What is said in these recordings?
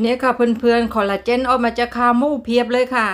เนี่ยค่ะเพื่อนๆคอลลาเจนออกมาจากคามูเพียบเลยค่ะ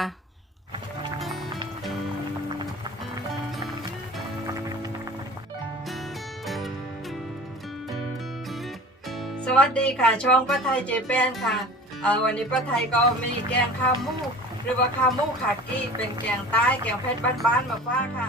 สวัสดีค่ะ ช่องป้าไทยเจแปนค่ะเอ่อวันนี้ป้าไทยก็มีแกงข้าวมูหรือว่าข้าวมูขากี้เป็นแกงใต้แกงเพชรบ้านๆมาว่าค่ะ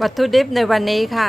วัตถุดิบในวันนี้ค่ะ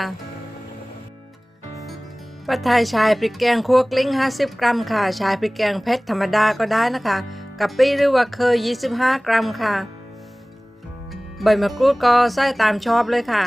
ป้าไทยใช้พริกแกงคั่วกลิ้ง 50 กรัมค่ะใช้พริกแกงเพชรธรรมดาก็ได้นะคะกะปิหรือว่าเคย25 กรัมค่ะ ใบมะกรูดก็ใส่ตามชอบเลยค่ะ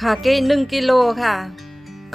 ขาเกี้1กิโลค่ะ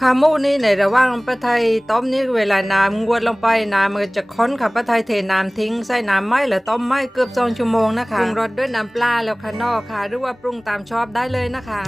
ขาหมูนี่ในระหว่างป้าไทยต้มนี่เวลาน้ำงวดลงไปน้ำมันจะค้นค่ะป้าไทยเทน้ำทิ้งใส่น้ำไหมหรือต้มไหมเกือบสองชั่วโมงนะคะปรุงรสด้วยน้ำปลาแล้วค่ะนอกค่ะ หรือว่าปรุงตามชอบได้เลยนะคะ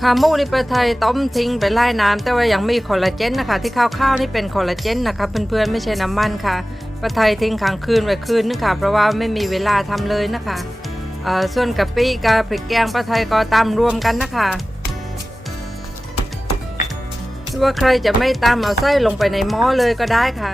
ขาหมูนี่ป้าไทยต้มทิ้งไปไล่น้ำแต่ว่ายังมีคอลลาเจนนะคะที่ข้าวๆนี่เป็นคอลลาเจนนะคะเพื่อนๆไม่ใช่น้ำมันค่ะป้าไทยทิ้งค้างคืนไว้คืนนึงค่ะ เพราะว่าไม่มีเวลาทำเลยนะคะส่วนกะปิกับพริกแกงป้าไทยก็ตำรวมกันนะคะหรือว่าใครจะไม่ตามเอาไส้ลงไปในหม้อเลยก็ได้ค่ะ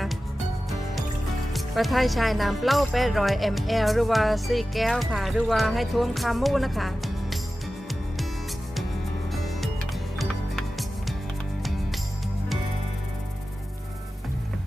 ประทายชายน้ำเปล่า800 ml หรือว่า4แก้วค่ะ หรือว่าให้ท่วมคามูนะคะ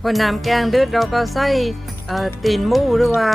พอน้ำแกงเดือดเราก็ใส่ตีนมูหรือว่า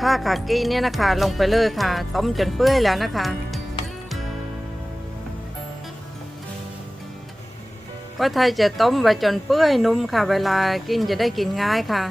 ข้าขากี้เนี่ยนะคะ ลงไปเลยค่ะ ต้มจนเปื่อยแล้วนะคะว่าไทยจะต้มไว้จนเปื่อยนุ่มค่ะ เวลากินจะได้กินง่ายค่ะ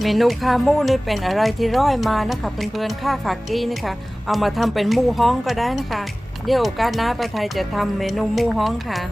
เมนูข้ามูนี่เป็นอะไรที่ร้อยมานะคะเพื่อนๆข้าขากี้นี่ค่ะเอามาทำเป็นมูฮ้องก็ได้นะคะ เดี๋ยวโอกาสหน้าป้าไทยจะทำเมนูมูฮ้องค่ะ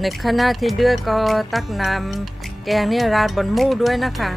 ในขณะที่เดือดก็ตักน้ำแกงนี่ราดบนหมูด้วยนะคะ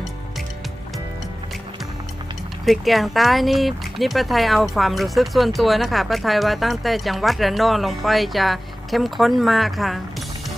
พริกแกงใต้นี่นี่ป้าไทยเอาความรู้สึกส่วนตัวนะคะป้าไทยว่าตั้งแต่จังหวัดระนองลงไปจะเข้มข้นมากค่ะ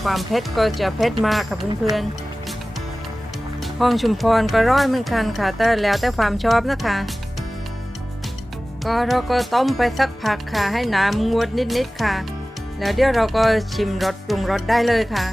ความเผ็ดก็จะเผ็ดมากค่ะเพื่อนๆห้องชุมพรก็ร้อยเหมือนกันค่ะ แต่แล้วแต่ความชอบนะคะ ก็เราก็ต้มไปสักพักค่ะให้น้ำงวดนิดๆค่ะ แล้วเดี๋ยวเราก็ชิมรสปรุงรสได้เลยค่ะ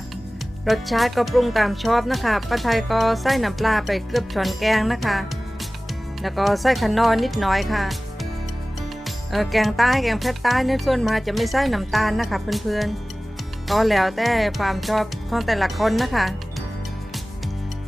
รสชาติก็ปรุงตามชอบนะคะป้าไทยก็ใส่น้ำปลาไปเกือบช้อนแกงนะคะ แล้วก็ใส่ขนอนนิดหน่อยค่ะแกงใต้แกงเพชรใต้เนี่ยส่วนมาจะไม่ใส่น้ำตาลนะคะเพื่อนๆ ก็แล้วแต่ความชอบของแต่ละคนนะคะ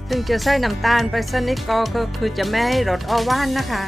ถึงจะใส่น้ำตาลไปสักนิดก็คือจะไม่ให้รสอ้อว่านนะคะ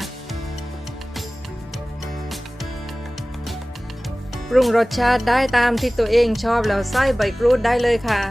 ปรุงรสชาติได้ตามที่ตัวเองชอบแล้วใส่ใบกรูดได้เลยค่ะ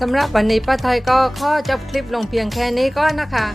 สำหรับวันนี้ป้าไทยก็ข้อจบคลิปลงเพียงแค่นี้ก็นะคะ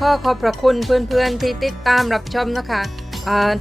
ข้อขอบพระคุณเพื่อนๆที่ติดตามรับชมนะคะ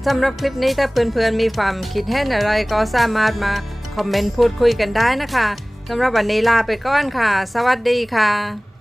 สำหรับคลิปนี้ถ้าเพื่อนๆมีความคิดเห็นอะไรก็สามารถมาคอมเมนต์พูดคุยกันได้นะคะสำหรับวันนี้ลาไปก่อนค่ะ สวัสดีค่ะ